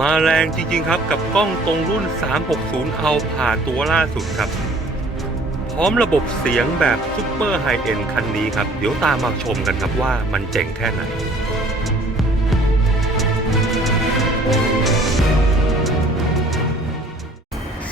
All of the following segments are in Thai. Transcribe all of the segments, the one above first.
มาแรงจริง ๆ ครับกับกล้องตรงรุ่น 360 เอาผ่าตัวล่าสุดครับ พร้อมระบบเสียงแบบซุปเปอร์ไฮเอ็นคันนี้ครับ เดี๋ยวตามมาชมกันครับว่ามันเจ๋งแค่ไหน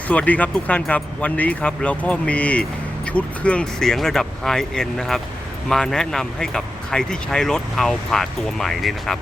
สวัสดีครับทุกท่านครับ วันนี้ครับเราก็มีชุดเครื่องเสียงระดับไฮเอ็นนะครับ มาแนะนำให้กับใครที่ใช้รถเอาผ่าตัวใหม่นี่นะครับ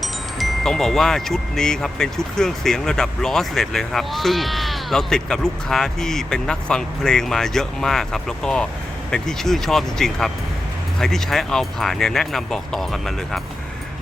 ต้องบอกว่าชุด นี้ครับเป็นชุดเครื่องเสียงระดับลอสเล s เลยครับ ซึ่งเราติดกับลูกค้าที่เป็นนักฟังเพลงมาเยอะมากครับ แล้วก็เป็นที่ชื่นชอบจริง ๆ ครับ ใครที่ใช้เอาผ่านเนี่ยแนะนำบอกต่อกันมาเลยครับ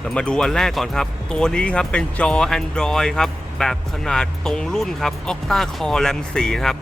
เรามาดูอันแรกก่อนครับ ตัวนี้ครับเป็นจอ Android ครับ แบบขนาดตรงรุ่นครับ Octa Core RAM 4นะครับ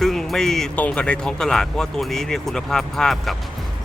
ซึ่งไม่ตรงกันในท้องตลาด เพราะว่าตัวนี้เนี่ยคุณภาพภาพกับ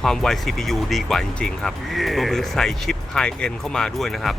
ความไว CPU ดีกว่าจริง ๆ ครับรวมถึงใส่ชิป High End เข้ามาด้วยนะครับ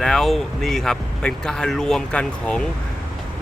แล้วนี่ครับ เป็นการรวมกันของ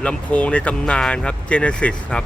ลำโพงในตำนานครับ Genesis ครับ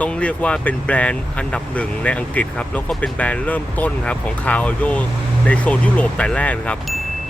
ต้องเรียกว่าเป็นแบรนด์อันดับหนึ่งในอังกฤษครับ แล้วก็เป็นแบรนด์เริ่มต้นครับของคา r อ o ในโซนยุโรปแต่แรกครับ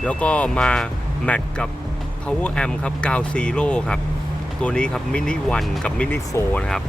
แล้วก็มาแมทกับ Power Amp ครับกาวซีโร่ครับ ตัวนี้ครับมินิวันกับมินิโฟนะครับ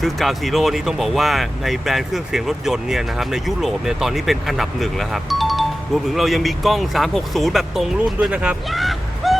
ซึ่งกาวซีโร่นี้ต้องบอกว่าในแบรนด์เครื่องเสียงรถยนต์เนี่ยนะครับในยุโรปเนี่ยตอนนี้เป็นอันดับหนึ่งแล้วครับ รวมถึงเรายังมีกล้อง 360 แบบตรงรุ่นด้วยนะครับ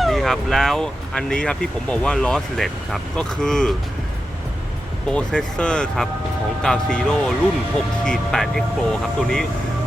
นี่ครับแล้วอันนี้ครับที่ผมบอกว่า lossless ครับก็คือ processor ครับของ g a l Zero รุ่น6 8 X Pro ครับตัวนี้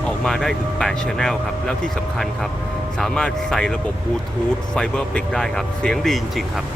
ออกมาได้ถึง8 Channel ครับ แล้วที่สำคัญครับ สามารถใส่ระบบ Bluetooth Fiber Optic ได้ครับ เสียงดีจริง ๆ ครับ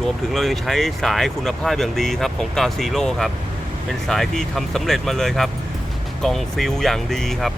รวมถึงเรายังใช้สายคุณภาพอย่างดีครับ ของ g a l Zero ครับ เป็นสายที่ทำสำเร็จมาเลยครับ กล่องฟิลอย่างดีครับ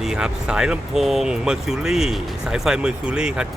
นี่ครับ สายลำโพง Mercury สายไฟ Mercury ครับ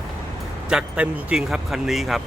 จัดเต็มจริงๆครับคันนี้ครับ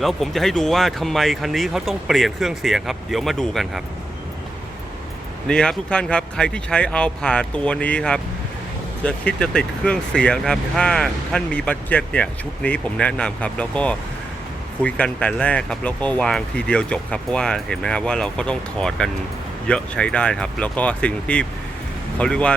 แล้วผมจะให้ดูว่าทำไมคันนี้เขาต้องเปลี่ยนเครื่องเสียงครับ เดี๋ยวมาดูกันครับ นี่ครับทุกท่านครับ ใครที่ใช้เอาผ่าตัวนี้ครับ จะคิดจะติดเครื่องเสียงครับ ถ้าท่านมีบัตเจ็ตเนี่ยชุดนี้ผมแนะนำครับ แล้วก็คุยกันแต่แรกครับ แล้วก็วางทีเดียวจบครับ เพราะว่าเห็นไหมครับว่าเราก็ต้องถอดกันเยอะใช้ได้ครับ แล้วก็สิ่งที่เขาเรียกว่า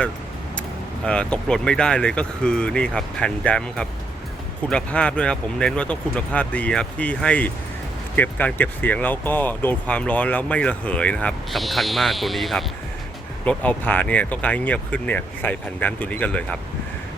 ตกหล่นไม่ได้เลยก็คือนี่ครับแผ่นแดมครับคุณภาพด้วยครับผมเน้นว่าต้องคุณภาพดีครับที่ให้เก็บการเก็บเสียงแล้วก็โดนความร้อนแล้วไม่ระเหยนะครับสำคัญมากตัวนี้ครับรถเอาผ่านเนี่ยต้องการให้เงียบขึ้นเนี่ยใส่แผ่นแดมตัวนี้กันเลยครับ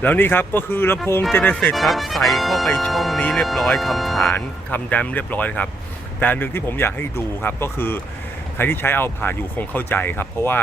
แล้วนี่ครับก็คือลำโพงเจเนเซตครับใส่เข้าไปช่องนี้เรียบร้อยทำฐานทำแดมเรียบร้อยครับ แต่หนึ่งที่ผมอยากให้ดูครับก็คือใครที่ใช้เอาผ่านอยู่คงเข้าใจครับ เพราะว่า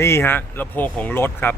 นี่ฮะลำโพงของรถครับ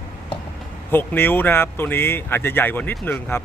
6 นิ้วนะครับ ตัวนี้อาจจะใหญ่กว่านิดนึงครับ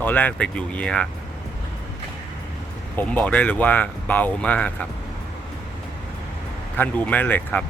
ตอนแรกติดอยู่อย่างนี้ฮะผมบอกได้เลยว่าเบามากครับ ท่านดูแม่เหล็กครับ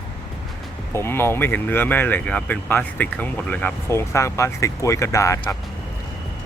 ผมมองไม่เห็นเนื้อแม่เหล็กครับ เป็นพลาสติกทั้งหมดเลยครับ โครงสร้างพลาสติกกลวยกระดาษครับ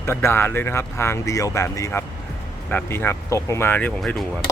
กระดาษเลยนะครับ ทางเดียวแบบนี้ครับ แบบนี้ครับ ตกลงมานี่ผมให้ดูครับ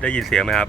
ได้ยินเสียงไหมครับ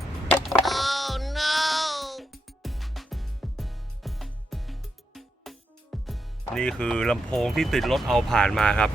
นี่คือลำโพงที่ติดรถเอาผ่านมาครับ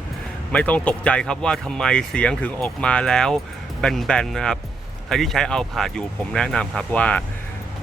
ไม่ต้องตกใจครับว่าทำไมเสียงถึงออกมาแล้วแบนๆนะครับใครที่ใช้เอาผ่านอยู่ผมแนะนำครับว่า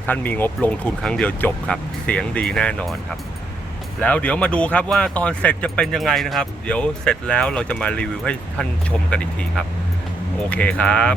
ท่านมีงบลงทุนครั้งเดียวจบครับ เสียงดีแน่นอนครับ แล้วเดี๋ยวมาดูครับว่าตอนเสร็จจะเป็นยังไงนะครับ เดี๋ยวเสร็จแล้วเราจะมารีวิวให้ท่านชมกันอีกทีครับ โอเคครับ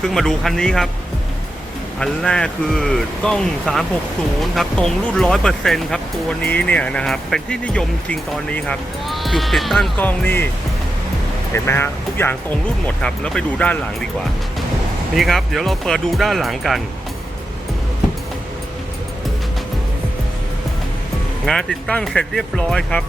ซึ่งมาดูคันนี้ครับ อันแรกคือกล้อง 360 ครับ ตรงรุ่น 100%ครับ ตัวนี้เนี่ยนะครับ เป็นที่นิยมจริงตอนนี้ครับ จุดติดตั้งกล้องนี่ เห็นไหมฮะ ทุกอย่างตรงรุ่นหมดครับ แล้วไปดูด้านหลังดีกว่า นี่ครับ เดี๋ยวเราเปิดดูด้านหลังกัน งานติดตั้งเสร็จเรียบร้อยครับ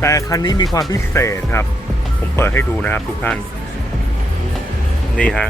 แต่คันนี้มีความพิเศษครับ ผมเปิดให้ดูนะครับทุกท่าน นี่ฮะ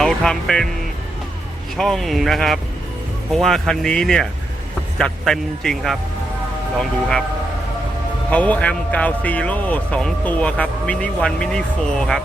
เราทำเป็นช่องนะครับ เพราะว่าคันนี้เนี่ย จัดเต็มจริงครับ ลองดูครับ Power Amp 9 Zero 2 ตัวครับมินิวันมินิโฟครับ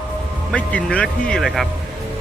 ไม่กินเนื้อที่เลยครับ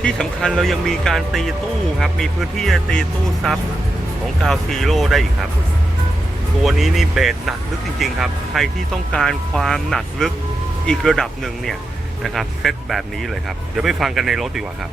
ที่สำคัญเรายังมีการตีตู้ครับ มีพื้นที่จะตีตู้ซับของ9 Zero ได้อีกครับ ตัวนี้นี่เบสหนักลึกจริง ๆ ครับ ใครที่ต้องการความหนักลึกอีกระดับหนึ่งเนี่ยนะครับเซตแบบนี้เลยครับ เดี๋ยวไปฟังกันในรถดีกว่าครับ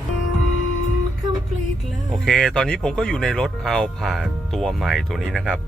Complete love. โอเค ตอนนี้ผมก็อยู่ในรถเอาผ่าตัวใหม่ตัวนี้นะครับ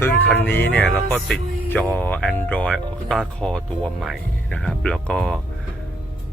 ซึ่งคันนี้เนี่ยเราก็ติดจอ Android Octa Core ตัวใหม่นะครับ แล้วก็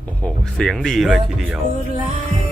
โอ้โห เสียงดีเลยทีเดียว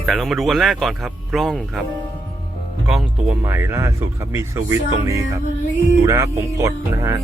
แต่เรามาดูอันแรกก่อนครับ กล้องครับ กล้องตัวใหม่ล่าสุดครับมีสวิตช์ตรงนี้ครับ ดูนะครับผมกดนะฮะ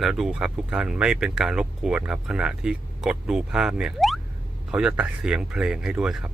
แล้วดูครับทุกท่านไม่เป็นการรบกวนครับขณะที่ กดดูภาพเนี่ย เขาจะตัดเสียงเพลงให้ด้วยครับ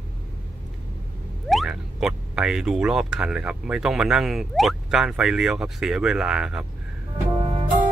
นี่ฮะกดไปดูรอบคันเลยครับ ไม่ต้องมานั่งกดก้านไฟเลี้ยวครับ เสียเวลาครับ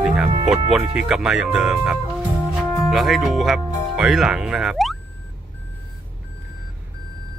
นี่ครับกดวนอีกทีกลับมาอย่างเดิมครับ แล้วให้ดูครับถอยหลังนะครับ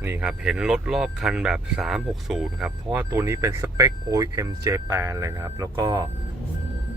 นี่ครับเห็นรถรอบคันแบบ 360 ครับ เพราะว่าตัวนี้เป็นสเปค OEM Japan เลยนะครับ แล้วก็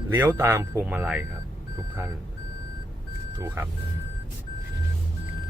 เลี้ยวตามพวงมาลัยครับ ทุกท่านดูครับ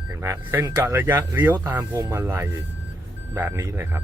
เห็นไหมเส้นกะระยะเลี้ยวตามพวงมาลัยแบบนี้เลยครับ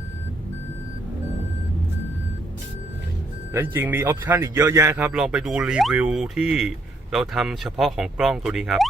และจริงมีออปชันอีกเยอะแยะครับ ลองไปดูรีวิวที่เราทำเฉพาะของกล้องตัวนี้ครับ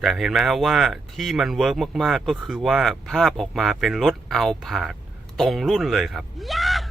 แต่เห็นไหมครับว่าที่มันเวิร์กมากๆก็คือว่าภาพออกมาเป็นรถเอาผาดตรงรุ่นเลยครับ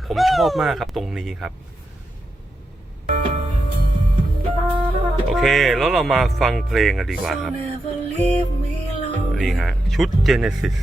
ผมชอบมากครับตรงนี้ครับ โอเค แล้วเรามาฟังเพลงกันดีกว่าครับ นี่ฮะ ชุด Genesis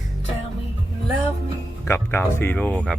กับกาวซีโร่ครับ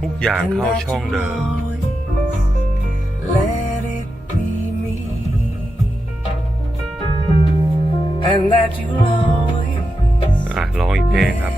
ทุกอย่างเข้าช่องเดิม อะร้องอีกเพลงครับ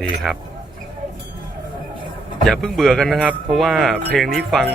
นี่ครับ อย่าเพิ่งเบื่อกันนะครับ เพราะว่าเพลงนี้ฟัง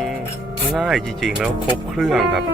ง่ายจริงๆ แล้วครบเครื่องครับ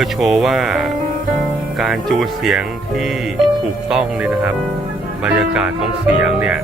พื่อโชว์ว่าการจูนเสียงที่ถูกต้องเนี่ยนะครับ บรรยากาศของเสียงเนี่ย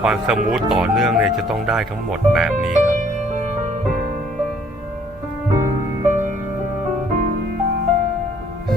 ความสมูทต่อเนื่องเนี่ยจะต้องได้ทั้งหมดแบบนี้ครับ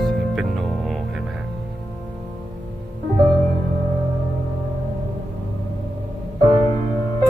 เสียงเป็นโนเห็นไหมฮะ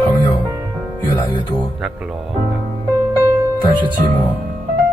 朋友越来越多， นักร้องครับ 但是寂寞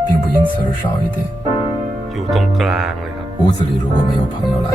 并不因此而少一点。 อยู่ตรงกลางเลยครับ 屋子里如果没有朋友来，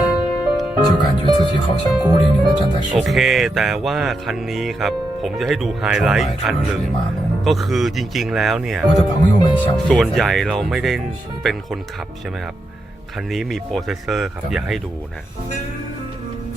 就感觉自己好像孤零零的站在十 โอ 字 เค 路口， แต่ว่าคันนี้ครับ ผมจะให้ดูไฮ 窗 ไลท์ 外 อัน 车 หนึ่ง 水马龙。 ก็คือจริง ๆ แล้วเนี่ย 我的朋友们想必 ส่วน 也在 ใหญ่เราไม่ได้ 跟风学习 เป็นคนขับใช่ไหมครับ คันนี้มีโปรเซสเซอร์ครับ อยากให้ดูนะ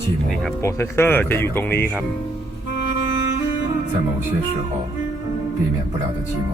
寂寞 นี่ครับ โปรเซสเซอร์จะอยู่ตรงนี้ครับ 在某些时候避免不了的寂寞，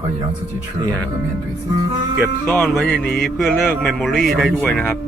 可以让自己赤裸裸的面对自己。 เก็บซ่อนไว้ในนี้เพื่อเลิกเมมโมรีได้ด้วยนะครับ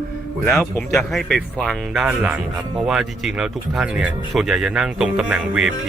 แล้วผมจะให้ไปฟังด้านหลังครับ เพราะว่าจริง ๆ แล้วทุกท่านเนี่ย ส่วนใหญ่จะนั่งตรงตำแหน่ง VP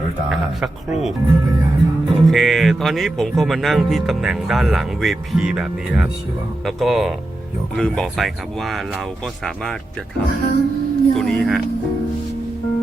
而答 นะครับ 案 สักครู่ 你的爱 โอเค ตอนนี้ผมก็มานั่งที่ตำแหน่งด้านหลัง VP แบบนี้ครับ 希望 แล้วก็ลืมบอกไปครับว่าเราก็สามารถจะทำตัวนี้ฮะ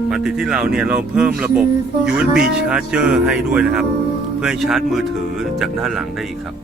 มาติดที่เราเนี่ยเราเพิ่มระบบ USB charger ให้ด้วยนะครับ เพื่อให้ชาร์จมือถือจากด้านหลังได้อีกครับ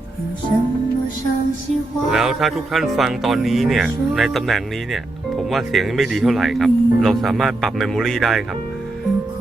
แล้วถ้าทุกท่านฟังตอนนี้เนี่ยในตำแหน่งนี้เนี่ย ผมว่าเสียงไม่ดีเท่าไหร่ครับ เราสามารถปรับเมมโมรีได้ครับ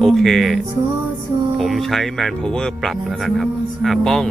โอเค ผมใช้ Man Power ปรับแล้วกันครับอะป้อง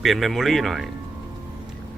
เปลี่ยนเมมโมรีหน่อย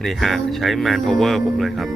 นี่ฮะ ใช้ Man Power ผมเลยครับ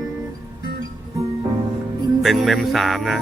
เป็นเมมสามนะ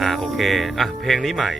อ่าโอเค อะเพลงนี้ใหม่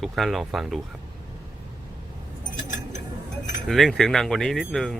ทุกท่านลองฟังดูครับ เร่งเสียงดังกว่านี้นิดนึง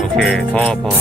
โอเคพ่อพ่อ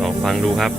ลองฟังดูครับ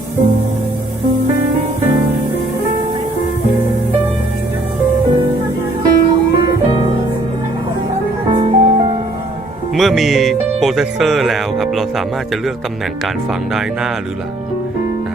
เมื่อมีโปรเซสเซอร์แล้วครับ เราสามารถจะเลือกตำแหน่งการฟังได้หน้าหรือหลัง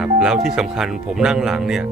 นะครับ แล้วที่สำคัญผมนั่งหลังเนี่ย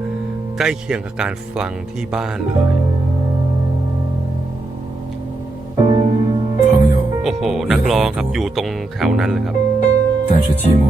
ใกล้เคียงกับการฟังที่บ้านเลย 朋友 โอ้โห นักร้องครับอยู่ตรงแถวนั้นเลยครับ 但是寂寞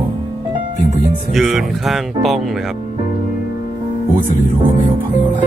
并不因此而 ยืน 少一点。 ข้างป้องเลยครับ 屋子里如果没有朋友来，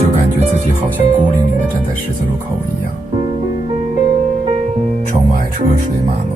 就感觉自己好像孤零零的站在十字路口一样。窗外车水马龙，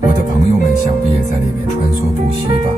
我的朋友们想必也在里面穿梭不息吧。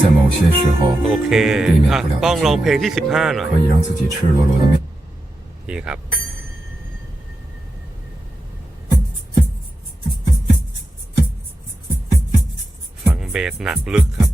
在某些时候 โอเค 避免 อ่ะ 不了的 ต้องลองเพลง 寂 ที่ 15 หน่อย 寞，可以让自己赤裸裸的面。 นี่ครับ ฟังเบสหนักลึกครับ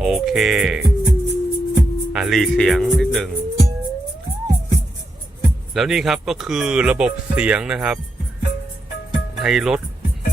โอเค อ่ะรีเสียงนิดหนึ่ง แล้วนี่ครับก็คือระบบเสียงนะครับ ในรถ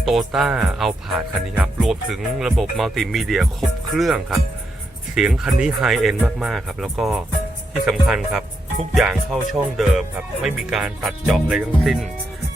โตต้าเอาผาดคันนี้ครับ รวมถึงระบบมัลติมีเดียครบเครื่องครับ เสียงคันนี้ไฮเอ็นมาก ๆ ครับ แล้วก็ที่สำคัญครับ ทุกอย่างเข้าช่องเดิมครับ ไม่มีการตัดเจาะอะไรทั้งสิ้น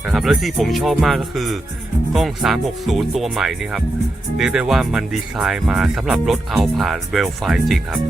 นะครับ แล้วที่ผมชอบมากก็คือกล้อง 360 ตัวใหม่นี่ครับ เรียกได้ว่ามันดีไซน์มาสำหรับรถเอาผ่านเวลไฟจริงครับ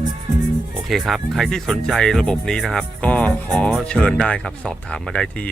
โอเคครับ ใครที่สนใจระบบนี้นะครับ ก็ขอเชิญได้ครับ สอบถามมาได้ที่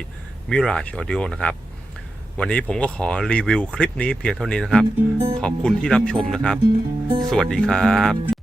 Mirage Audio นะครับ วันนี้ผมก็ขอรีวิวคลิปนี้เพียงเท่านี้นะครับ ขอบคุณที่รับชมนะครับ สวัสดีครับ